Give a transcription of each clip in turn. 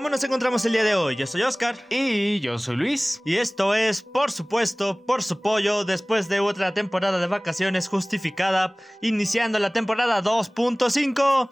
¿Cómo nos encontramos el día de hoy? Yo soy Oscar. Y yo soy Luis. Y esto es, por supuesto, por su pollo, después de otra temporada de vacaciones justificada, iniciando la temporada 2.5.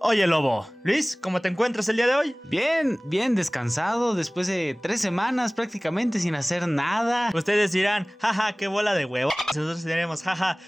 Oye, lobo, Luis, ¿cómo te encuentras el día de hoy? Bien, bien descansado después de tres semanas prácticamente sin hacer nada. Ustedes dirán, jaja, qué bola de huevo. Nosotros diremos, jaja,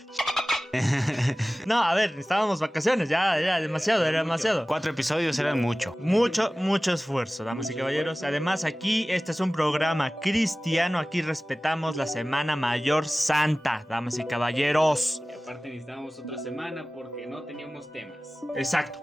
no, a ver, estábamos vacaciones, ya era demasiado, era demasiado. Cuatro episodios eran mucho. Mucho, mucho esfuerzo, damas y caballeros. Además, aquí este es un programa cristiano, aquí respetamos la Semana Mayor Santa, damas y caballeros. Y aparte necesitábamos otra semana porque no teníamos temas. Exacto.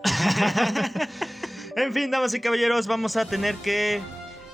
en fin, damas y caballeros, vamos a tener que,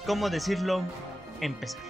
¿cómo decirlo? Empezar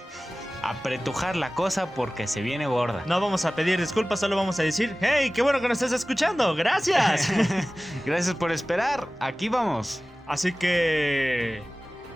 apretujar la cosa porque se viene gorda. No vamos a pedir disculpas, solo vamos a decir, hey, qué bueno que nos estés escuchando, gracias. gracias por esperar, aquí vamos. Así que...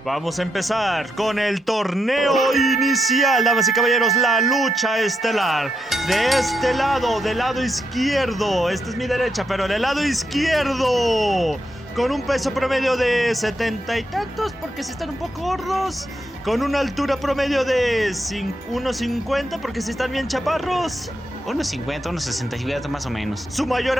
Vamos a empezar con el torneo inicial, damas y caballeros, la lucha estelar. De este lado, del lado izquierdo, esta es mi derecha, pero del lado izquierdo, con un peso promedio de setenta y tantos, porque si están un poco gordos con una altura promedio de 1,50 porque si están bien chaparros. 1,50, 1,60 más o menos. Su mayor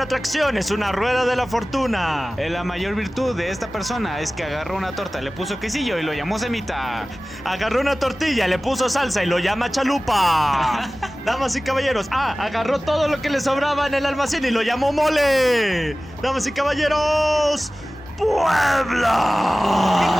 atracción es una rueda de la fortuna. Eh, la mayor virtud de esta persona es que agarró una torta, le puso quesillo y lo llamó semita. Agarró una tortilla, le puso salsa y lo llama chalupa. Damas y caballeros, ah, agarró todo lo que le sobraba en el almacén y lo llamó mole. Damas y caballeros, Puebla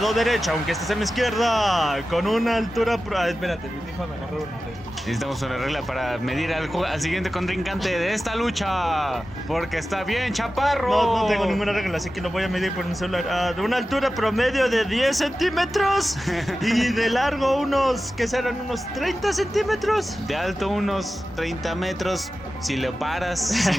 lado derecho, aunque estés en mi izquierda, con una altura. Ah, espérate, mi hijo me agarró una regla. Necesitamos una regla para medir al, al, siguiente contrincante de esta lucha. Porque está bien, chaparro. No, no tengo ninguna regla, así que lo voy a medir por mi celular. Ah, de una altura promedio de 10 centímetros. y de largo unos, ¿qué serán? Unos 30 centímetros. De alto unos 30 metros. Si lo paras, si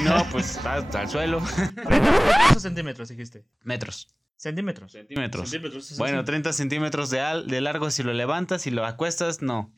no, pues al suelo. 30 centímetros dijiste? Metros. Centímetros. Centímetros. bueno, 30 centímetros de, de largo si lo levantas y lo acuestas, no.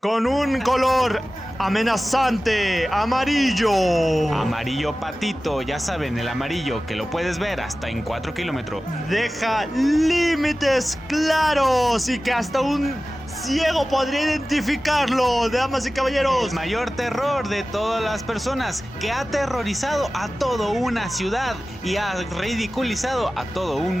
Con un color amenazante, amarillo. Amarillo patito, ya saben, el amarillo que lo puedes ver hasta en 4 kilómetros. Deja límites claros y que hasta un ciego podría identificarlo, damas y caballeros. El mayor terror de todas las personas que ha aterrorizado a toda una ciudad y ha ridiculizado a todo un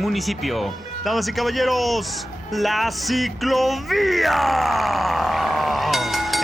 municipio. Damas y caballeros, la ciclovía.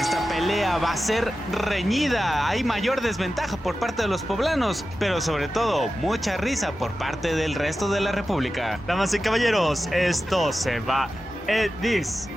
Esta pelea va a ser reñida. Hay mayor desventaja por parte de los poblanos, pero sobre todo mucha risa por parte del resto de la república. Damas y caballeros, esto se va. Eh, this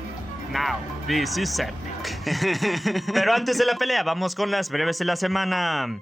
Now, this is epic. Pero antes de la pelea, vamos con las breves de la semana.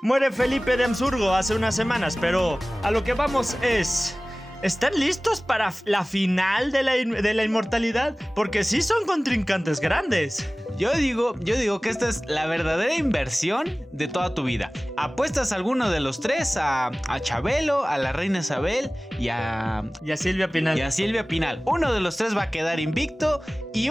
Muere Felipe de Amsurgo hace unas semanas, pero a lo que vamos es... ¿Están listos para la final de la, de la inmortalidad? Porque sí son contrincantes grandes. Yo digo, yo digo que esta es la verdadera inversión de toda tu vida. Apuestas a alguno de los tres, a, a Chabelo, a la reina Isabel y a... Y a Silvia Pinal. Y a Silvia Pinal. Uno de los tres va a quedar invicto y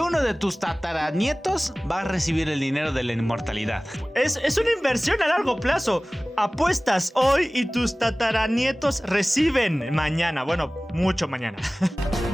uno de tus tataranietos va a recibir el dinero de la inmortalidad. Es, es una inversión a largo plazo. Apuestas hoy y tus tataranietos reciben mañana. Bueno, mucho mañana.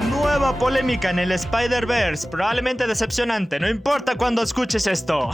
Nueva polémica en el Spider-Verse. Probablemente decepcionante. No importa cuando escuches esto.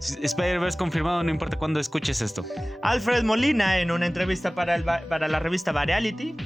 Spider-Verse confirmado, no importa cuándo escuches esto. Alfred Molina, en una entrevista para, para la revista Variety,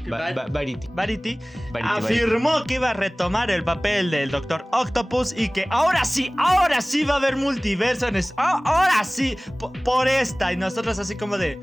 Variety. afirmó que iba a retomar el papel del Doctor Octopus y que ahora sí, ahora sí va a haber multiverso. ahora sí, por esta. Y nosotros, así como de.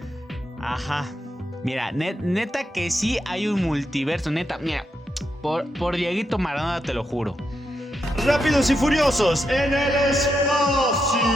Ajá. Mira, neta que sí hay un multiverso, neta, mira, por, por Dieguito Maradona te lo juro. Rápidos y furiosos en el espacio.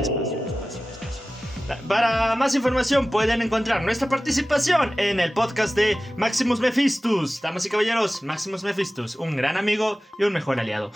Espacio, espacio, espacio. Para más información pueden encontrar nuestra participación en el podcast de Maximus Mephistus. Damas y caballeros, Maximus Mephistus, un gran amigo y un mejor aliado.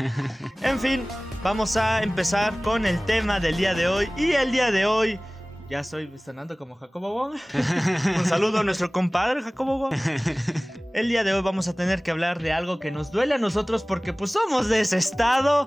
en fin, vamos a empezar con el tema del día de hoy. Y el día de hoy ya estoy sonando como Jacobo Wong. Un saludo a nuestro compadre Jacobo Wong. El día de hoy vamos a tener que hablar de algo que nos duele a nosotros porque pues somos de ese estado,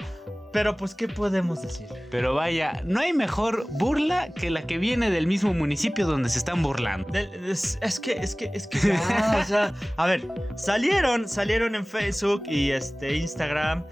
pero pues, ¿qué podemos decir? Pero vaya, no hay mejor burla que la que viene del mismo municipio donde se están burlando. De- es, es que, es que, es que ya, o sea, a ver, salieron, salieron en Facebook y este Instagram,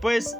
pues,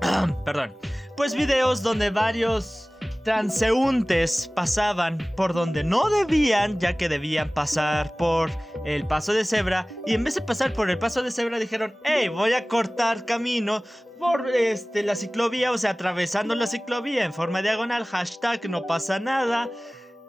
perdón, pues videos donde varios transeúntes pasaban por donde no debían, ya que debían pasar por el paso de cebra, y en vez de pasar por el paso de cebra dijeron, hey, voy a cortar camino por este, la ciclovía, o sea, atravesando la ciclovía en forma diagonal, hashtag no pasa nada.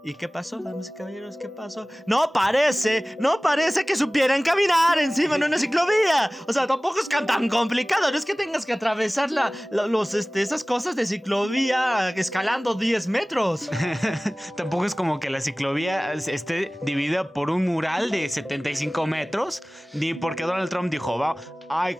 ¿Y qué pasó, damas y caballeros? ¿Qué pasó? No parece, no parece que supieran caminar encima de una ciclovía. O sea, tampoco es tan complicado. No es que tengas que atravesar la- los, este, esas cosas de ciclovía escalando 10 metros. Tampoco es como que la ciclovía esté dividida por un mural de 75 metros, ni porque Donald Trump dijo, va, I,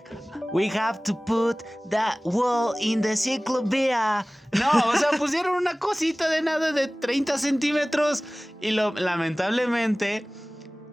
we have to put that wall in the ciclovía. No, o sea, pusieron una cosita de nada de 30 centímetros y lo, lamentablemente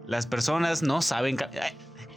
las personas no saben...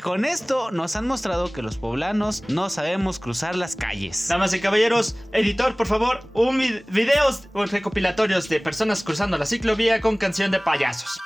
Con esto nos han mostrado que los poblanos no sabemos cruzar las calles. Damas y caballeros, editor, por favor, un vid- videos recopilatorios de personas cruzando la ciclovía con canción de payasos.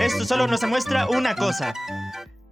Esto solo nos demuestra una cosa.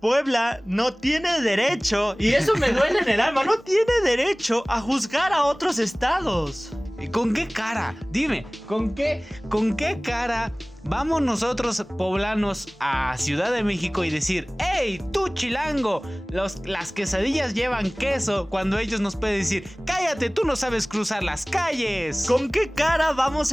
Puebla no tiene derecho, y eso me duele en el alma, no tiene derecho a juzgar a otros estados. ¿Y ¿Con qué cara? Dime, ¿con qué, ¿con qué cara vamos nosotros poblanos a Ciudad de México y decir, hey, tú chilango, los, las quesadillas llevan queso, cuando ellos nos pueden decir, cállate, tú no sabes cruzar las calles? ¿Con qué cara vamos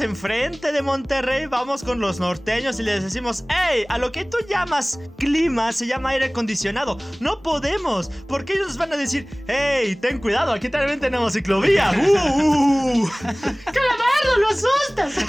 enfrente de Monterrey? Vamos con los norteños y les decimos, hey, a lo que tú llamas clima se llama aire acondicionado. No podemos, porque ellos van a decir, hey, ten cuidado, aquí también tenemos ciclovía. ¡Uh! uh. ¡Calamardo, lo asustas!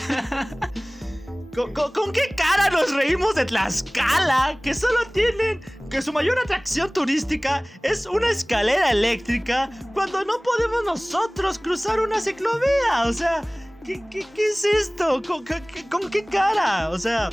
¿Con, qué cara nos reímos de Tlaxcala? Que solo tienen, que su mayor atracción turística es una escalera eléctrica cuando no podemos nosotros cruzar una ciclovía. O sea, ¿qué, es esto? ¿Con, qué- qué- con qué cara? O sea,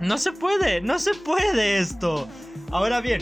no se puede, no se puede esto. Ahora bien,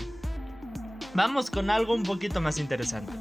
vamos con algo un poquito más interesante.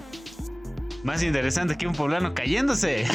Más interesante que un poblano cayéndose.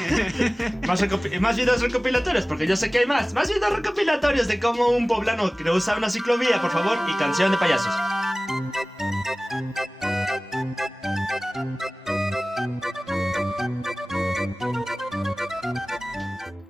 Más, videos recopilatorios, porque yo sé que hay más. Más videos recopilatorios de cómo un poblano cruza una ciclovía, por favor, y canción de payasos.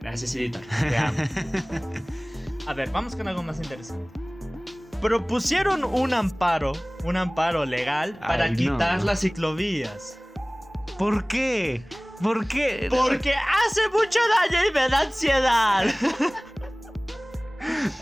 Gracias, amo. A ver, vamos con algo más interesante. Propusieron un amparo, un amparo legal para Ay, no. quitar las ciclovías. ¿Por qué? ¿Por qué? Porque hace mucho daño y me da ansiedad.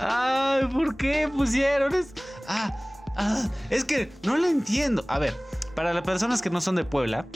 Ay, ¿por qué pusieron es Ah, ah, es que no lo entiendo. A ver, para las personas que no son de Puebla,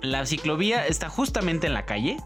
la ciclovía está justamente en la calle,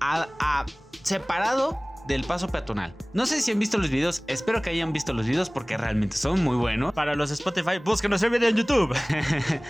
a- a- separado del paso peatonal. No sé si han visto los videos, espero que hayan visto los videos porque realmente son muy buenos. Para los Spotify, búsquenos el video en YouTube.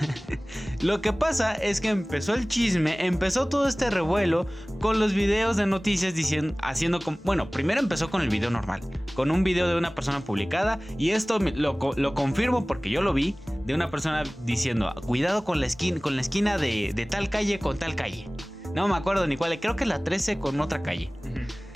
Lo que pasa es que empezó el chisme, empezó todo este revuelo con los videos de noticias diciendo, haciendo bueno, primero empezó con el video normal, con un video de una persona publicada y esto lo, lo confirmo porque yo lo vi de una persona diciendo, cuidado con la esquina, con la esquina de, de tal calle con tal calle. No me acuerdo ni cuál, creo que la 13 con otra calle.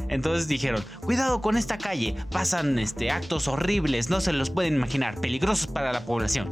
Entonces dijeron, cuidado con esta calle, pasan este, actos horribles, no se los pueden imaginar, peligrosos para la población.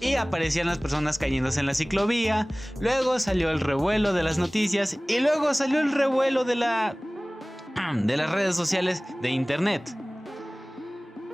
Y aparecían las personas cayéndose en la ciclovía, luego salió el revuelo de las noticias y luego salió el revuelo de la... de las redes sociales de internet.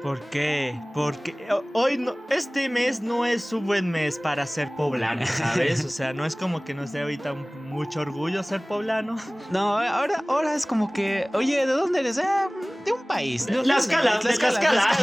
¿Por qué? Porque ho- hoy no, este mes no es un buen mes para ser poblano, ¿sabes? O sea, no es como que nos dé ahorita mucho orgullo ser poblano. No, ahora, ahora es como que, oye, ¿de dónde eres? "Ah, de un país. De, Tlaxcala, de Tlaxcala.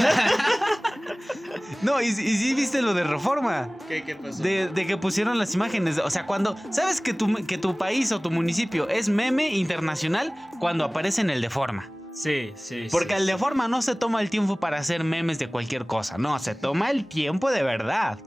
No, y, y sí viste lo de reforma. ¿Qué, qué pasó? De, de que pusieron las imágenes. O sea, cuando. ¿Sabes que tu, que tu país o tu municipio es meme internacional cuando aparece en el de forma? Sí, sí. Porque sí, el de forma no se toma el tiempo para hacer memes de cualquier cosa. No, se toma el tiempo de verdad.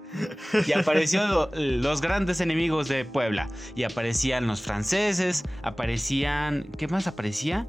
Y apareció lo- los grandes enemigos de Puebla. Y aparecían los franceses. Aparecían. ¿Qué más aparecía?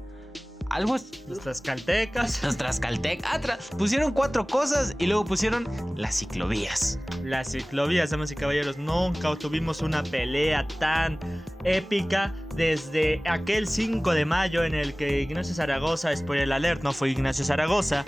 Algo Los tlaxcaltecas. los trascaltecas. pusieron cuatro cosas y luego pusieron las ciclovías. Las ciclovías, damas y caballeros, nunca tuvimos una pelea tan épica desde aquel 5 de mayo en el que Ignacio Zaragoza, spoiler alert, no fue Ignacio Zaragoza,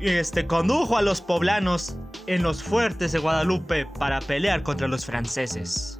este, condujo a los poblanos en los fuertes de Guadalupe para pelear contra los franceses.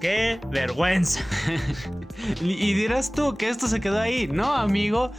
¡Qué vergüenza! Y dirás tú que esto se quedó ahí. No, amigo.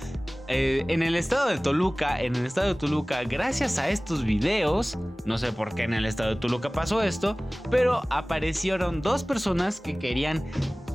Eh, en el estado de Toluca, en el estado de Toluca, gracias a estos videos, no sé por qué en el estado de Toluca pasó esto, pero aparecieron dos personas que querían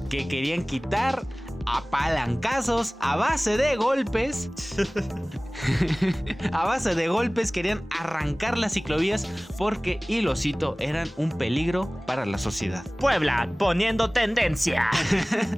que querían quitar a palancazos a base de golpes. a base de golpes querían arrancar las ciclovías porque, y lo cito, eran un peligro para la sociedad. Puebla, poniendo tendencia.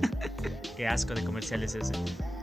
Qué asco de comerciales ese.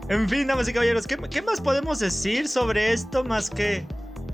En fin, damas y caballeros, ¿qué, qué más podemos decir sobre esto más que...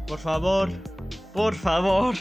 Por favor, por favor.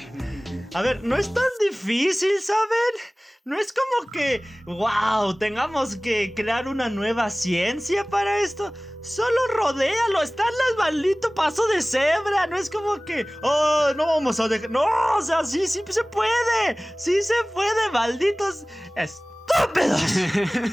A ver, no es tan difícil, ¿saben? No es como que, wow, tengamos que crear una nueva ciencia para esto. Solo rodéalo, está el maldito paso de cebra. No es como que, oh, no vamos a dejar. No, o sea, sí, sí se puede. Sí se puede, malditos estúpidos.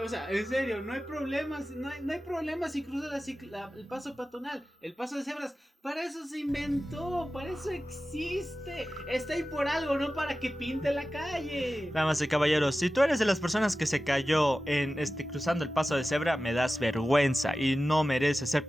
O sea, en serio, no hay problemas, no hay, no problemas si cruza la- el paso peatonal, el paso de cebras. Para eso se inventó, para eso existe. Está ahí por algo, no para que pinte la calle. Damas y caballeros, si tú eres de las personas que se cayó en este cruzando el paso de cebra, me das vergüenza y no mereces ser.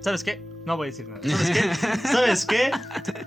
¿Sabes qué? No voy a decir nada. ¿Sabes qué? ¿Sabes qué?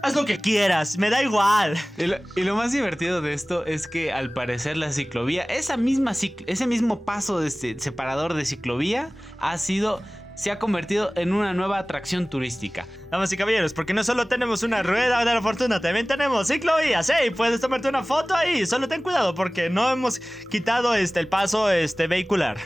Haz lo que quieras, me da igual. Y lo, y lo más divertido de esto es que al parecer la ciclovía, esa misma ese mismo paso de este separador de ciclovía ha sido se ha convertido en una nueva atracción turística. Damas y caballeros, porque no solo tenemos una rueda de la fortuna, también tenemos ciclovías. ¡Ey! Puedes tomarte una foto ahí. Solo ten cuidado porque no hemos quitado este, el paso este, vehicular.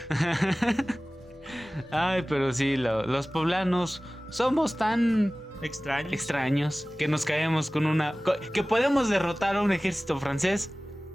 Ay, pero sí, lo- los poblanos somos tan Extraño. extraños que nos caemos con una que podemos derrotar a un ejército francés,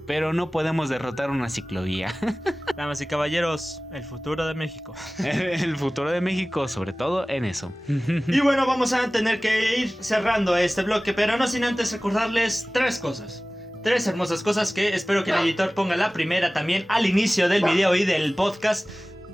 pero no podemos derrotar una ciclovía. Damas y caballeros, el futuro de México. El futuro de México, sobre todo en eso. Y bueno, vamos a tener que ir cerrando este bloque, pero no sin antes recordarles tres cosas. Tres hermosas cosas que espero que el editor ponga la primera también al inicio del video y del podcast.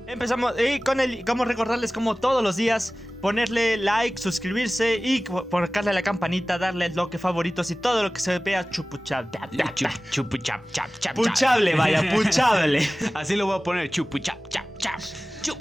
Empezamos y con el como recordarles como todos los días ponerle like, suscribirse y a la campanita, darle el bloque favoritos y todo lo que se vea chupuchable. Chup, chupu, chap, chap. Puchable, vaya, puchable. Así lo voy a poner, chupu, chap, chap,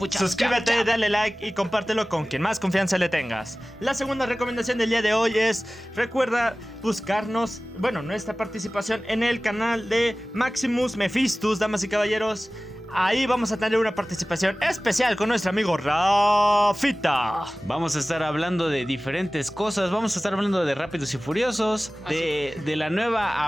Suscríbete, dale like y compártelo con quien más confianza le tengas. La segunda recomendación del día de hoy es, recuerda buscarnos, bueno, nuestra participación en el canal de Maximus Mephistus, damas y caballeros. Ahí vamos a tener una participación especial con nuestro amigo Rafita. Vamos a estar hablando de diferentes cosas. Vamos a estar hablando de Rápidos y Furiosos. De, de la nueva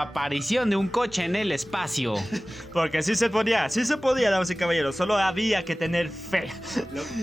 aparición de un coche en el espacio. Porque sí se podía, sí se podía, damas y caballeros. Solo había que tener fe.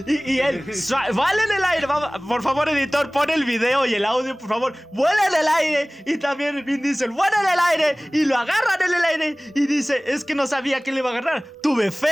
Y, y él, vale en el aire. vamos- por favor, editor, pon el video y el audio, por favor. Vuela en el aire. Y también Vin Diesel vuela en el aire. Y lo agarran en el aire. Y dice, es que no sabía que le iba a agarrar. Tuve fe.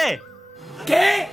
¿Qué?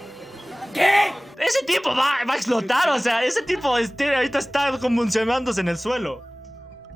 ¿Qué? Ese tipo va, va a explotar. O sea, ese tipo este, ahorita está convulsionándose en el suelo.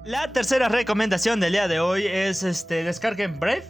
La tercera recomendación del día de hoy es este descarguen Brave,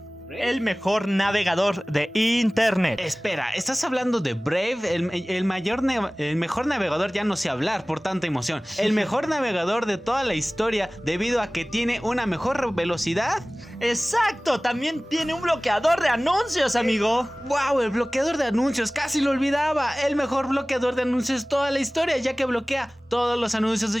el mejor navegador de internet. Espera, ¿estás hablando de Brave? El, el mayor el mejor navegador, ya no sé hablar por tanta emoción. El mejor navegador de toda la historia debido a que tiene una mejor velocidad. Exacto, también tiene un bloqueador de anuncios, amigo. ¡Wow! El bloqueador de anuncios, casi lo olvidaba. El mejor bloqueador de anuncios de toda la historia, ya que bloquea todos los anuncios de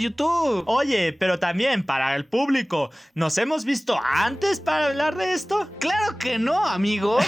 YouTube. Oye, pero también para el público, ¿nos hemos visto antes para hablar de esto? Claro que no, amigo.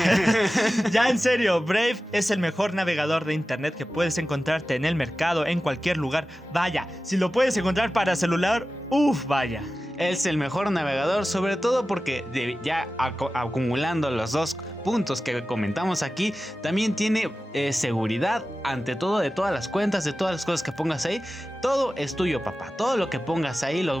ya en serio, Brave es el mejor navegador de internet que puedes encontrarte en el mercado, en cualquier lugar. Vaya, si lo puedes encontrar para celular, uff, vaya. Es el mejor navegador, sobre todo porque ya acu- acumulando los dos puntos que comentamos aquí, también tiene eh, seguridad ante todo de todas las cuentas, de todas las cosas que pongas ahí. Todo es tuyo, papá. Todo lo que pongas ahí, lo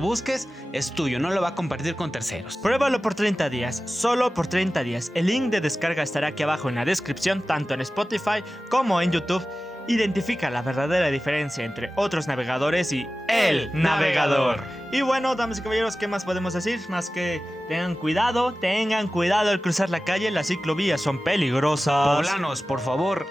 busques, es tuyo. No lo va a compartir con terceros. Pruébalo por 30 días, solo por 30 días. El link de descarga estará aquí abajo en la descripción, tanto en Spotify como en YouTube. Identifica la verdadera diferencia entre otros navegadores y el navegador. Y bueno, damas y caballeros, ¿qué más podemos decir? Más que tengan cuidado, tengan cuidado al cruzar la calle, las ciclovías son peligrosas. Poblanos, por favor,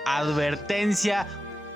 advertencia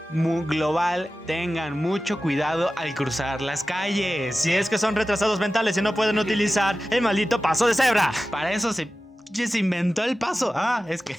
global, tengan mucho cuidado al cruzar las calles. Si es que son retrasados mentales y no pueden utilizar el maldito paso de cebra. Para eso se, se inventó el paso. Ah, es que...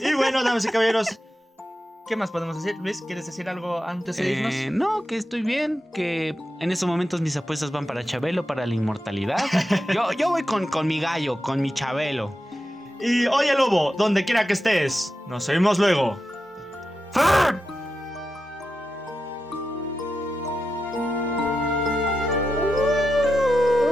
Y bueno, damas y caballeros, ¿qué más podemos decir? Luis, ¿quieres decir algo antes de irnos? Eh, no, que estoy bien, que en estos momentos mis apuestas van para Chabelo, para la inmortalidad. Yo, yo voy con, con mi gallo, con mi Chabelo. Y oye, lobo, donde quiera que estés, nos vemos luego. ¡Fuck!